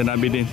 Then Abidin.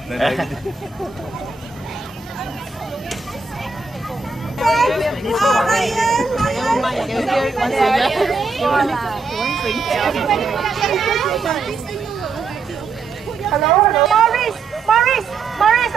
Hello, hello. Maurice, Maurice, Maurice.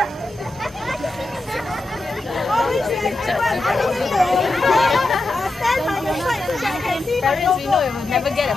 Stand by your side so that I can see the Parents, we know we will never get a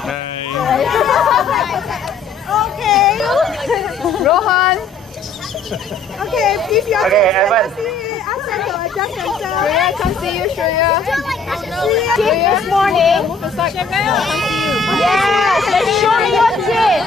Hi. Okay. Rohan. Okay, if you are Okay, Evan. ask them to adjust themselves. Shreya, come see you, Shreya. Teeth this morning. Yes, let's show me your teeth.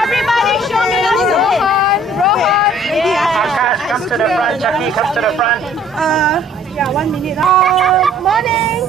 Everybody show me your teeth. Rohan, Rohan. Yeah. Akash, come to the front. Chucky, come to the front. Uh, yeah, one minute. Uh, morning.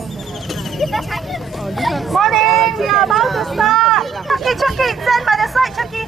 Morning. We are about to start. Chucky, Chucky, stand by the side, Chucky.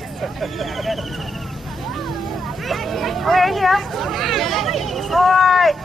Over here. Alright.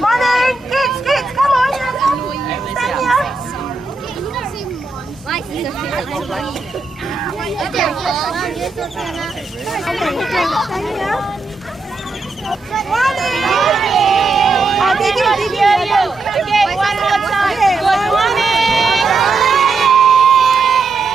Morning, kids, kids, come on. Stand here. Morning. Did you, did you? Okay, one more time. Good morning.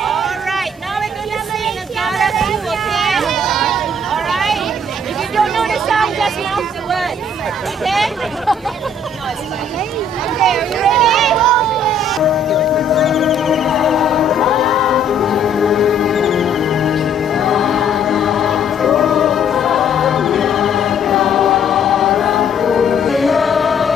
Alright, now we're gonna sing a count of two, okay? Alright? If you don't know the words. Okay? Okay, are you ready?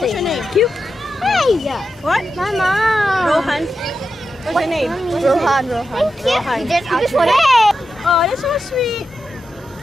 What's your name? Cute. Hey. What? My mom. Rohan. What's your name? Rohan. Rohan. Thank you. You just. Hey. Oh, that's so sweet.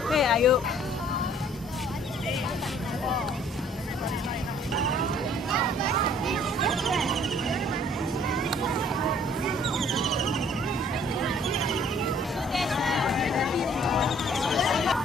Hey, are you?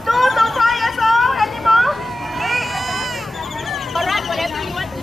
Two to five years old anymore? Alright, whatever you want to do.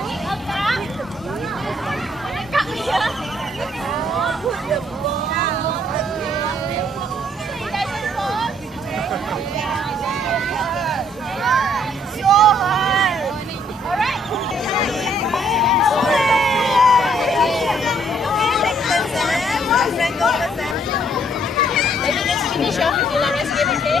Finish off with the last game, okay?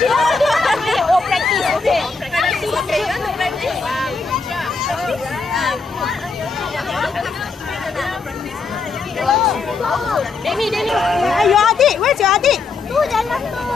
Oh, practice, okay. Practice, okay. Practice? Demi, Demi. Your adik. Where's your adik? Tu dalam tu.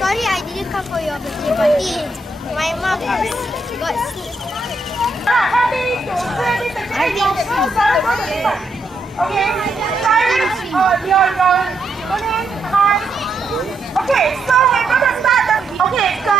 Sorry, I didn't come for your birthday party. My mom got sick. And gentlemen. Okay. Cyrus, oh, your, hi. Okay, so we're gonna start the, okay, so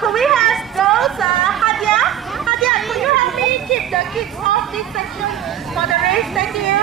could we have those, uh, Hadia? Hadia, could you help me keep the kids off this section for the race? Thank you.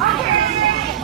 Okay,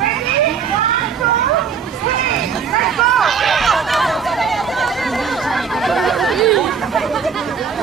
ready? One, two, three, let's go!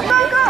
Go, go!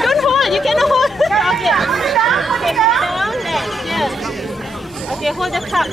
Don't hold, you cannot hold. okay. Down, okay, down. Yes. Okay, hold the cup.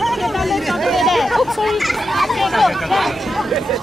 Oops, sorry. Okay, go.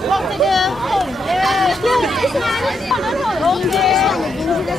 Walk to the home. Yeah, close. This one. Okay.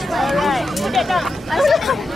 Alright. Put that down.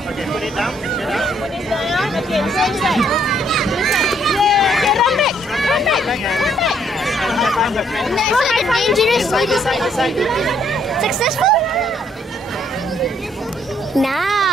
Okay, put it down. Put it down. Okay, this side. Okay, back. Back. Back. Next to the dangerous. Successful? Nice.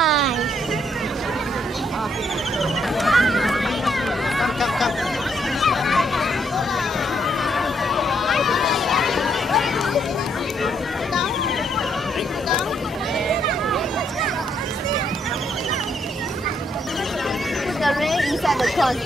Put the ring inside the cloth.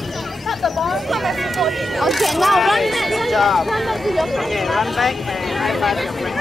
Okay, now run back. Good job. Okay, run back and high five your friend.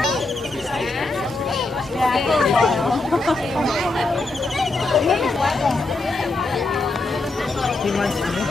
He wants to know.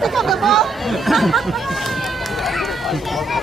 Pick up the ball.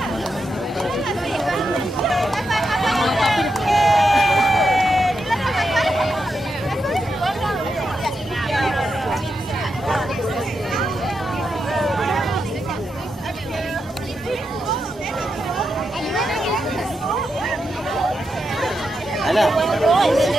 Anna,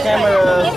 camera.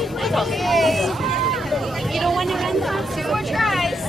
You don't want to run two more tries.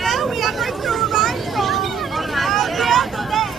Now we are going to run from uh, here to there.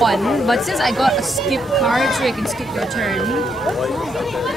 One, but since I got a skip card, so I can skip your turn.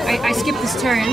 I, I skipped this turn.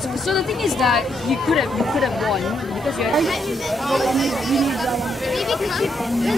So, so the thing is that you could have you could have won because you had.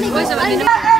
Because of-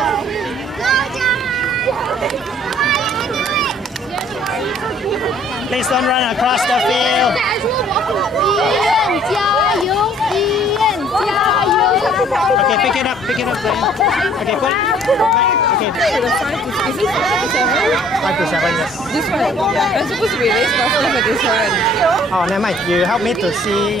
one. Oh, never mind. You help me to see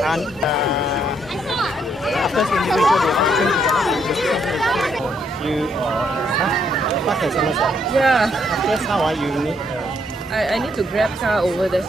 and uh, after individual you huh? What can someone say? Yeah. After how are you need I, I need to grab car over there.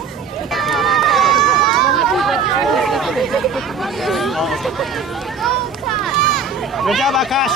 Good job, Akash.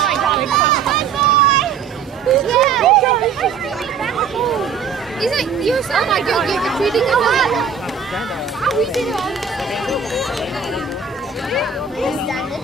Is it you sound like you're, you're treating a dog? How we did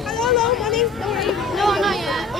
Hello, morning. No, not yet.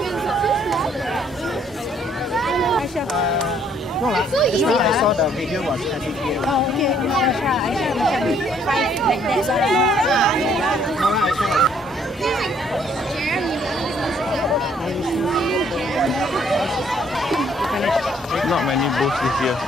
No, lah. Just now I saw the video was edited. Oh, okay. No, I saw. I saw. No, lah, I saw. Not many booths this year.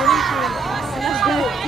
And then you forget about first and second. and you just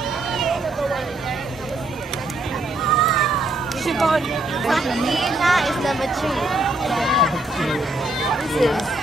Nina is number three.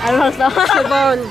I don't know. Chevonne.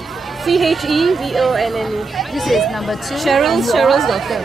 C H E V O N N E. This is number two. Cheryl, Cheryl's daughter.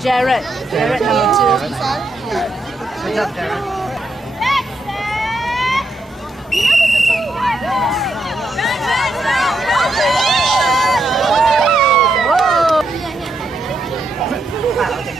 Jared. Jared. Jared number two. Good job, Darren.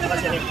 What's your name?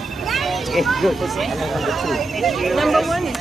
Okay, good. And then number two. Number one is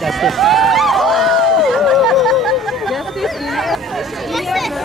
Justice.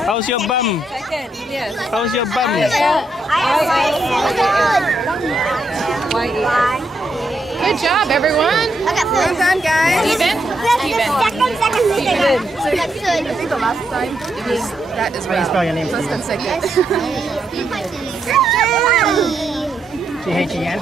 How's your bum? second. Yes. How's your bum? Good job, everyone. Well done, guys. Steven? Second, second, second. I think the last time it was that as How you spell your name? First and second. C-H-E-N?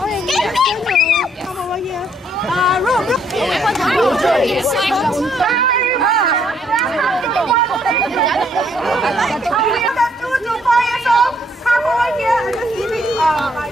Two to four years old, come over here and just give it. Uh,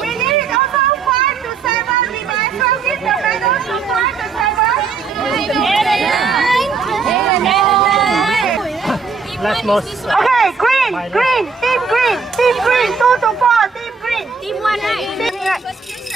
we need also five to seven. We might as well give the medal to five to seven. Last most. Okay, green, green, team green, team green, two to four, team green. Team one, right? Team,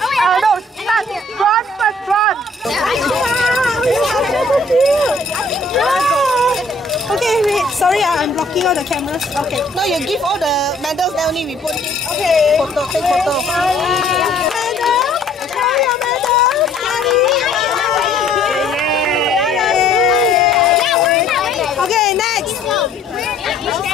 uh, no, start bronze first, bronze. Okay, wait. Sorry, ah, I'm blocking all the cameras. Okay. No, you give all the medals, then only we put Okay. photo, take photo. Medal, show your medal, Okay, next.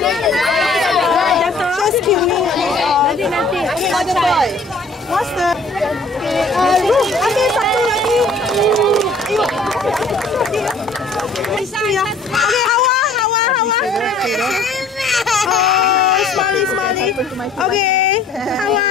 Just. Okay, other boy. What's the... Uh. Okay, satu lagi. Ayo. Okay, Hawa, Hawa, Hawa. Oh, smiley, smiley. Okay, Hawa.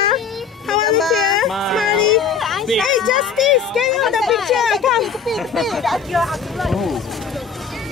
Hawa, look here. Smiley. Hey, Justice, get you the picture. Come.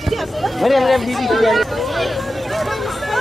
Mariam, Mariam, Didi, Didi.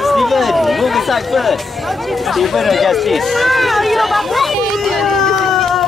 Steven, move side first. Stephen or Justice? Wow, you are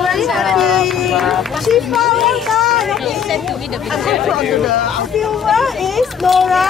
very happy. She found one. Okay. Send to me the. Viewer is Nora.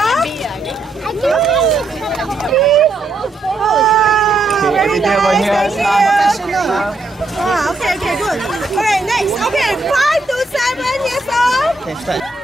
Wow, very video over here. nice. Thank you. Wow, ah, okay, okay, good. Alright, next. Okay, five to seven years old. Okay, start.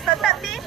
Is the third team?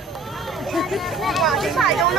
wow, this one I don't.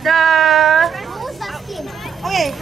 The Okay,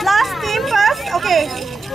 last team first. Okay.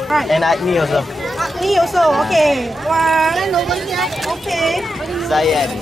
Right. And I, me also. Uh, me also. Okay. One. Okay. Zayan.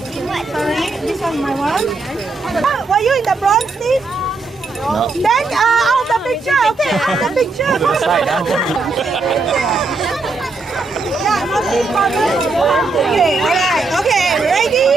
Sorry, this one my one. Ah, were you in the bronze team? No. Then uh, out the picture. Okay, out the picture. To the huh? Yeah, not in. Okay. Okay, ready?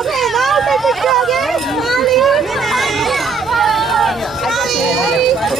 Okay, now take picture again. Smiley.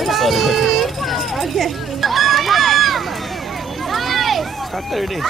Smiley. Okay. Nice. Started already.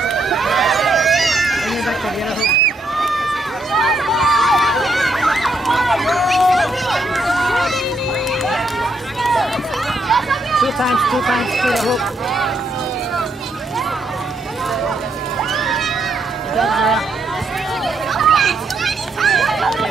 Two times, two times to the hook.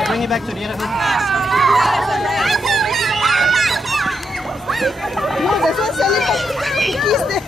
Bring it back to the other hook. No, there's one selling cookies there.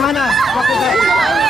Mana? Drop it back.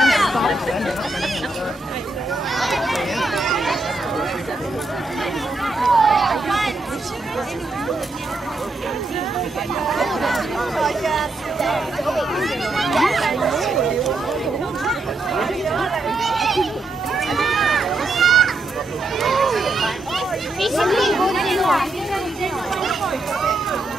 Naman.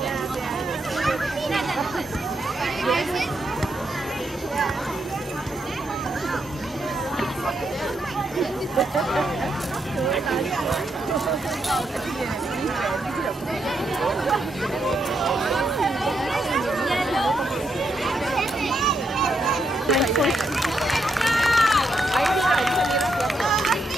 I don't have to hold it. When you see them stop,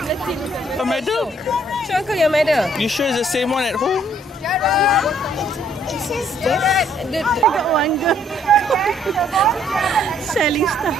then they're not running. A medal? Show uncle your medal. You sure it's the same one at home? The, I got one girl selling stuff.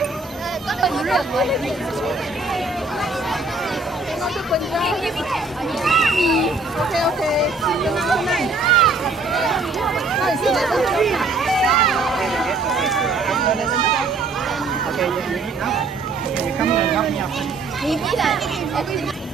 Okay, you, you eat now. Okay, you come and help me out. Okay, help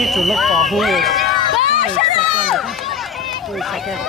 me to look for who is, who is second. okay? Who is second?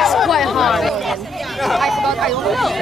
It's quite hard. I forgot I don't know.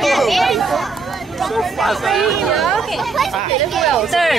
Third.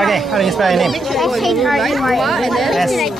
Okay, how do you spell your name? S H.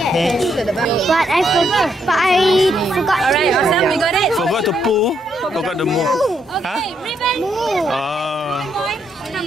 But I forgot. But I forgot. Alright, awesome. We got it. Forgot to pull. Forgot to move. Huh? ribbon. Ah. Two,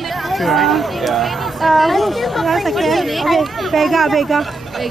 right? yeah. Um, one second. Okay, Vega, Vega.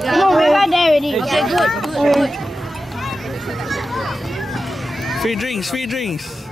No, we were there already. Okay, good, good, good. Free drinks, free drinks.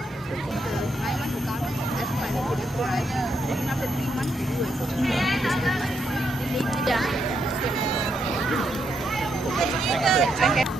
All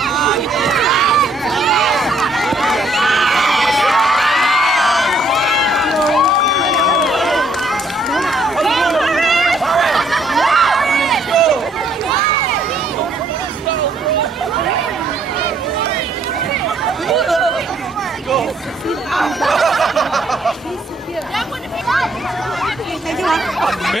Eh?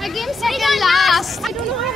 I came second last. I don't know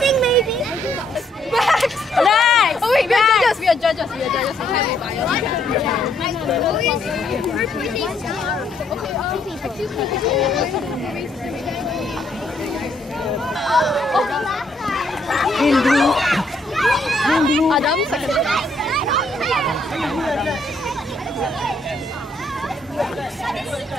how to Can we sing maybe? Next! Oh wait, we are judges, we are judges, we are judges. We can't be biased. Adam, second.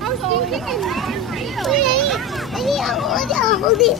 I was thinking Ini aku aja aku di.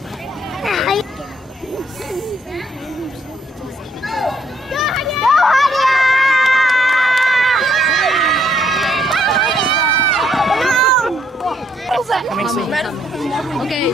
Okay.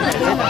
Individual.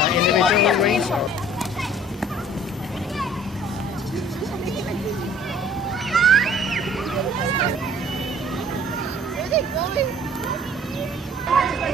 Where are they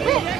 going?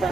We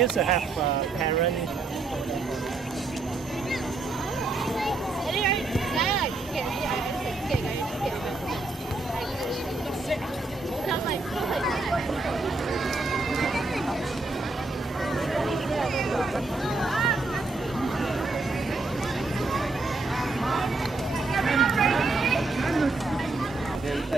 used to have uh,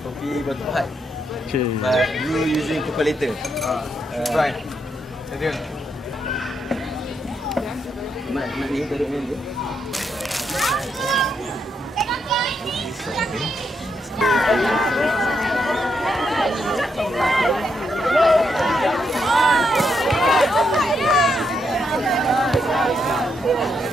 Kopi batu pahat. Okay. But you using calculator. Uh, right. Ada. Mak nak ni taruh ni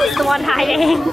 dulu. the one hiding.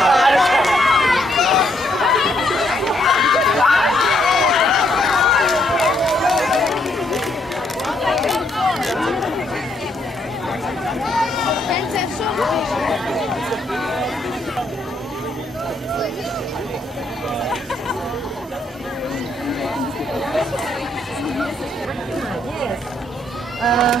Uh,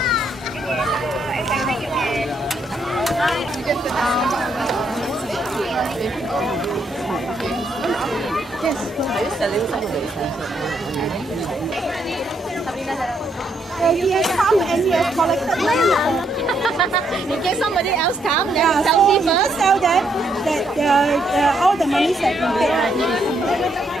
he has come and he has collected money. In case somebody else come, then Yeah, tell so me first. tell them that uh, uh, all the been paid.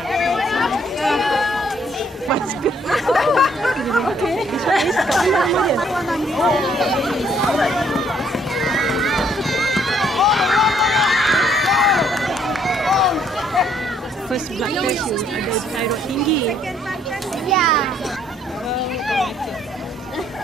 First blood test you ada thyroid tinggi. Yeah.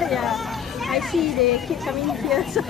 Yeah, I see they keep coming here. So.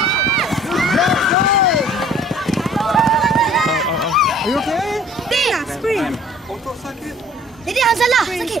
screen. Jadi yang salah. Sakit.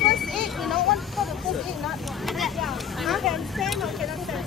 First aid, you know, one for the first aid, not You can stand or cannot stand?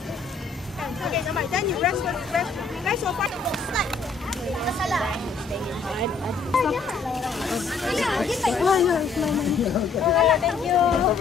Can. Okay, never mind. Then you rest first, rest, rest so far. Salah.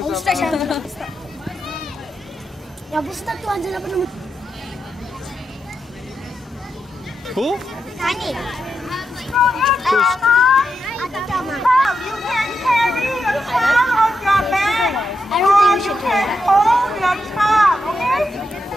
Ustaz Ya, Ustaz tu Angela pernah Who? Hani. Atau Tama. You can carry your child on your back. I don't think or we you should do can that. hold your child, okay?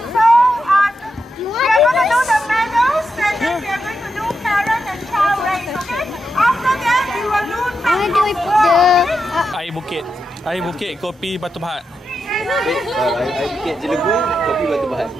So, uh, You we want are to going to do do the medals and then we are going to do parent and child race, okay? After that, we will do I want to do it some the Air bukit. Air bukit kopi batu pahat. I, I bukit Jelebu, kopi batu pahat.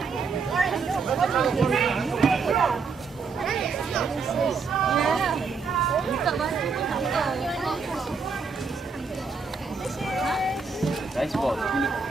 Rice ball,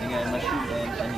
dengan mushroom dan.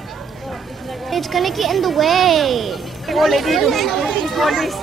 It's gonna get in the way. Oh, lady, do it. For this.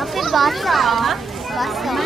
Tapi basah. Basah.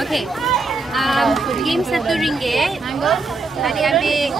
Okay. Um, game satu ringgit. Tadi ambil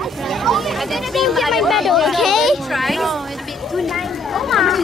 ada three Get my medal, okay? tries. Ambil two nine. Oh my,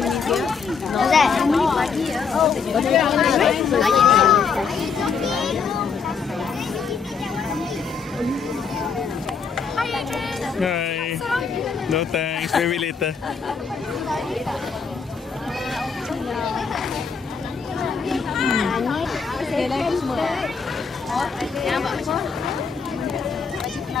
Oh,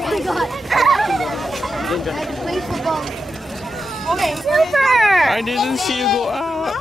my god. I didn't see you go out.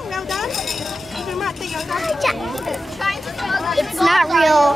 Well done. You might take your time. It's not real.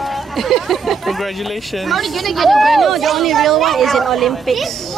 Congratulations. No, the only real one is in Olympics.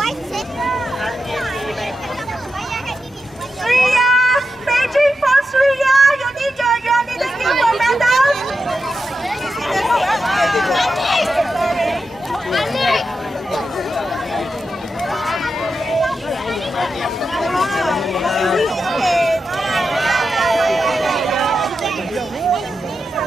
Sriya, Beijing for Sriya. You need your, you need to give your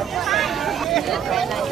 medal.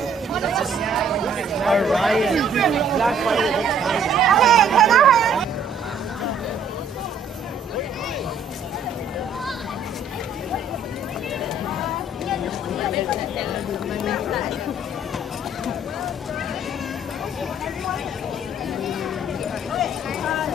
Okay, can I have?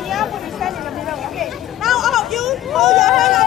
Nia, put your hand in the middle. Okay. Now all of you hold your hand up.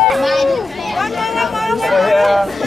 One more, one more, one more.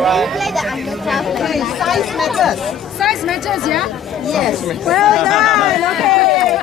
Smiley. Play the underclass that. Size matters. Size matters, yeah? Yes. Well done. Okay.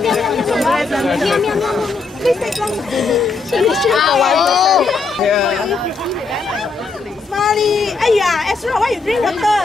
Meow, meow, meow, meow. Please take long. Smiley. Aya, Ezra, why you drink water?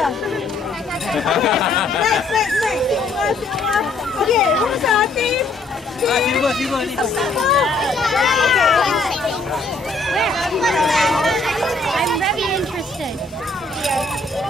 next, next, next. Silver, silver. Okay, who's our team? Ah, silver, silver. Silver. I'm very interested.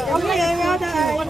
Okay, well done.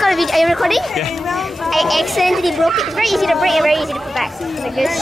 Got a. Are you recording? Okay, well done. I accidentally broke it. It's very easy to break and very easy to put back. Like this.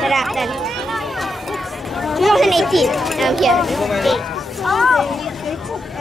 Ta-da, done. 2018. I'm here. Eight.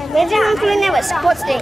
Imagine I'm doing that with sports day.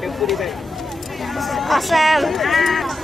Awesome.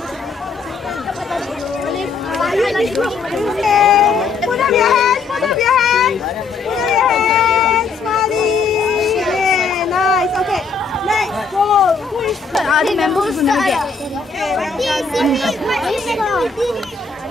Okay. Put up your hand. Put up your hand. Put up your hand. Smiley. Yeah, nice. Okay. Next, go. Who is Are the members who never get? Okay.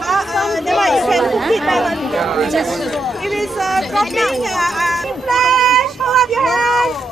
Uh, uh, never mind, you can cook it by one. If it's uh, dropping, uh, uh, flash, hold up your hand.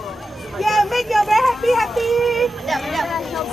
Yeah, make you very happy, happy.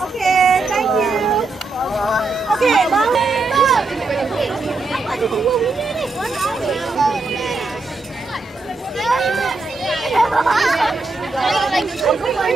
Okay, thank you. Okay,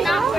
now.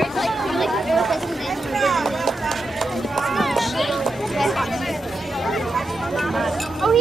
Oh,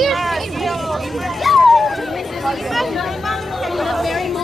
here's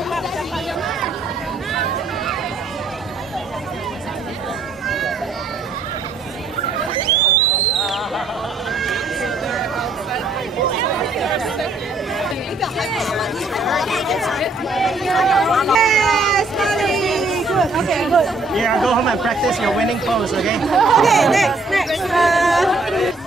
Yes, Molly. Good. Okay, good. Yeah, go home and practice your winning pose, okay? Okay, next, next. Uh,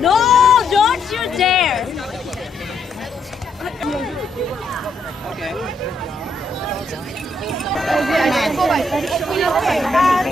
No, don't you dare. Hey, one. How's your leg? Ian, Ian, Better? Okay. Okay. You can't.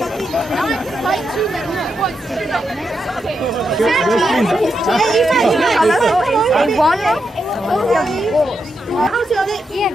Yeah,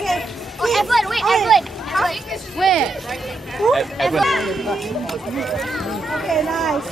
yeah. Okay. Edward, wait, Edward. Where? Okay, nice.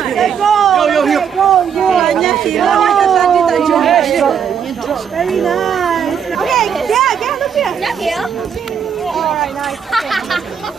Okay. Okay. Lagi tak jumpa. Very nice. Okay, yeah, yeah, look here. All right, nice.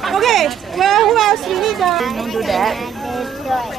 Okay, well, who else we need? Uh, Don't do that.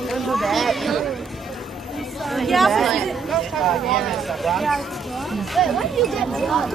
Don't do that. yeah, Wait, when do you get the gun?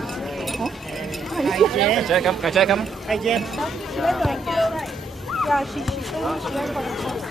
Kacau kamu, kacau kamu. Jen. Yeah, she, she, she went for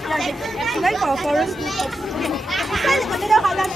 yeah, she, she for a forest. The middle, Harlan.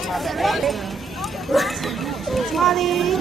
Smiling.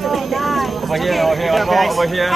Okay, nice. Over here, over here, over, over here.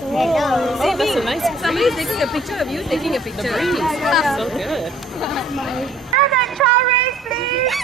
See, that's so nice. Somebody's taking a picture of you taking a picture. The breeze, That's so good. And then Charles, please.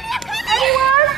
Anyone?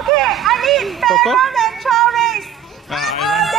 Okay, I need Coco? parents and Charles.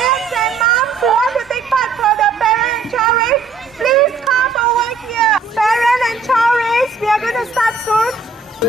gonna start soon?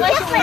Yes, my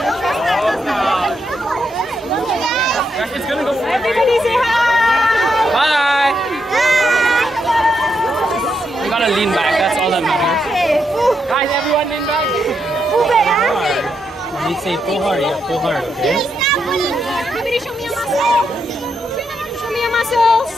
to start soon. Everybody say hi. Bye. You gotta lean back. That's all that matters. Okay. Full, Guys, everyone lean back. full back, huh? You say pull hard. Yeah, pull hard. Okay. Everybody show me your muscles. Show me your muscles.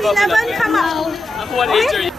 Eleven, come out. What age are you?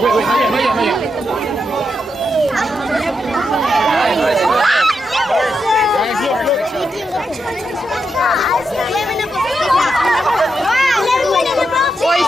Wait,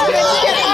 wait,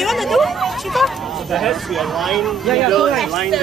not yet. Shifa, you want to do? Shifa? The heads we align. Yeah, yeah, middle, two lines, align two.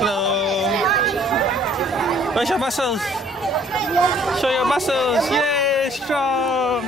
Hello. Where's your muscles? Show your muscles. Yay, strong.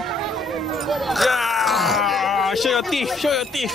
Yeah. Show your teeth. Show your teeth.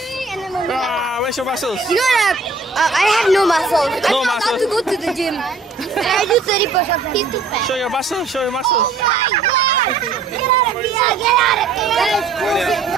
Ah, where's your muscles? You know that uh, I have no muscles. I'm No not allowed muscles. to go to the gym. I do 30 push-ups. He's too fat. Show your muscles. Show your muscles. Oh my god! Get out of here! That is.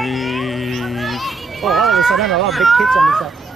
Eh, Oh, all of a lot of big kids on the side.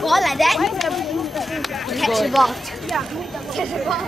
Go like that. Catch the ball. Catch the ball.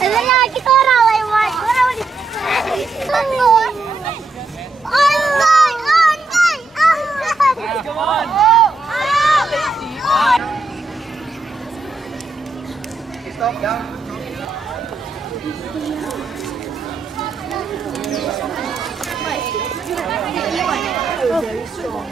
Ayan, kita orang lewat. Orang ni. Tunggu. Allah.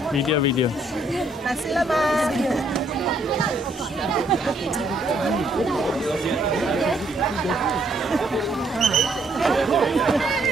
Video, video. Masih lama.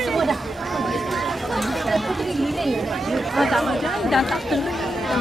Semua dah. Oh, tak macam, dah tak.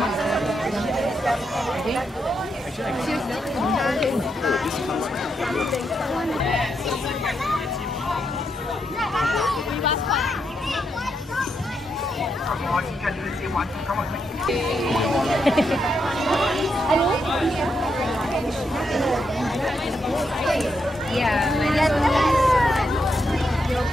yeah.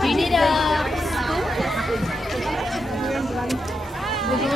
Do you need a Auntie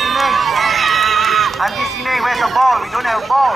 Sinay. Auntie Sinay, where's the ball? We don't have a ball.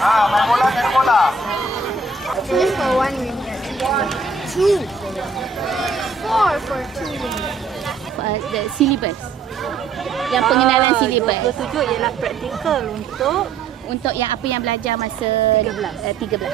ah, main bola, main bola. Just for one minute. Two. Four for two minutes. uh, the syllabus. Yang pengenalan syllabus. Ketujuh ialah praktikal untuk Untuk yang apa yang belajar masa 13. Uh, 13.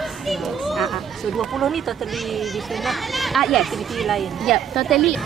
Ah, ah. so 20 ni totally different lah Ah, yes. aktiviti lain. Yep, totally.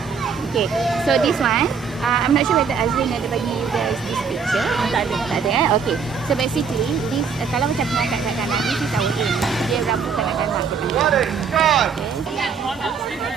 Okay, so this one, uh, I'm not sure whether Azrin ada bagi you guys this picture. Tak ada. Tak ada eh? Okay. So basically, this, uh, kalau macam pengangkat kat kanan, this is our aim. Dia rampu kanan-kanan. Water, shot.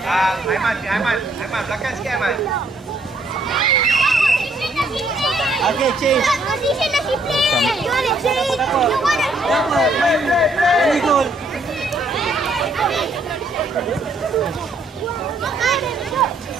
Ah, Aiman, Aiman, Aiman, belakang sikit Aiman. Okay, change. Position that she plays. You want to change? You want to... Very good. Hat trick,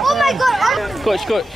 Oh my god. Coach, coach.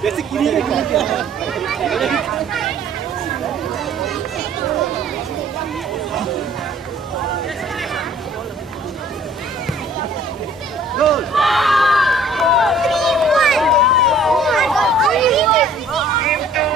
Biasa kiri kan kiri. Goal. Three, one. Oh my god. Three, one. Team two.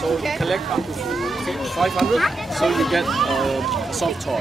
So collect up to 500, so you get a soft toy.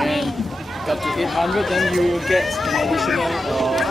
And up to 800, then you will get an additional uh,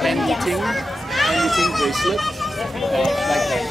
hand knitting, hand knitting bracelet, uh, like that.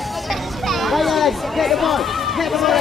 Ryan, get the ball. Get the ball.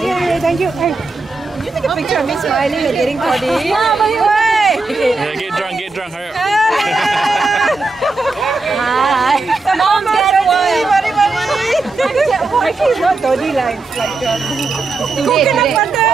Yeah, thank you. Hey, you take a picture of me smiling and getting body. Yeah, but you Yeah, get drunk, get drunk. Hurry up. Hi. Mom, get away. Body, body. Actually, it's not Dodi lines. Like um, coconut butter.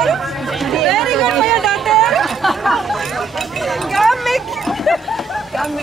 Very good for your daughter. Come make,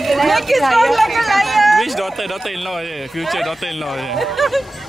make it sound like a lion. Which daughter? Daughter-in-law je. Future daughter-in-law je.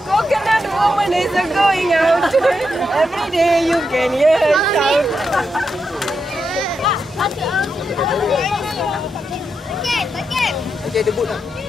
Coconut woman is going out. Every day you can hear her shout. Again, again. Okay, debut lah.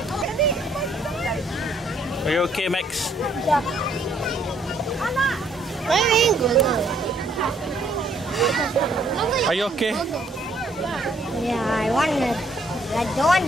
Are you okay, Max? Good. Are you okay? Yeah, I want to. I don't want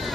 to.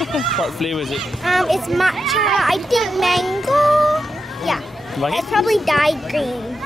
What flavor is it? Um, it's matcha. I think mango. Yeah. Like It's it? probably dyed green.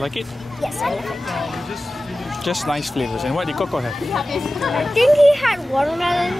Like it? Yes, I love it. Just nice flavors. And what did Coco have? I think he had watermelon.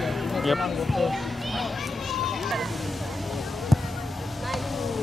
Yep.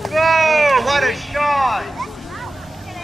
Go! What a shot!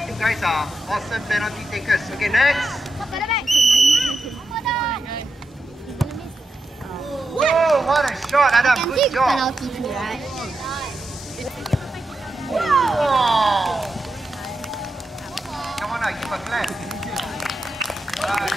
You guys are awesome penalty takers. Okay, next. Whoa! What a shot, Adam. Good job. penalty too, right? Wow. Come on now, give a clap. Right.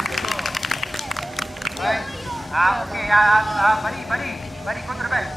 Right. Ah, okay. Ah, ah, buddy, buddy, buddy, go to the back.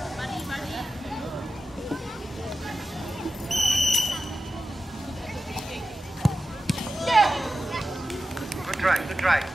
Good try, good try.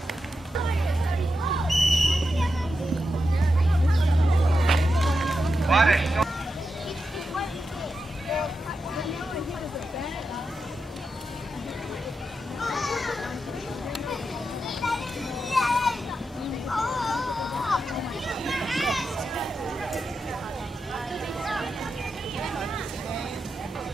What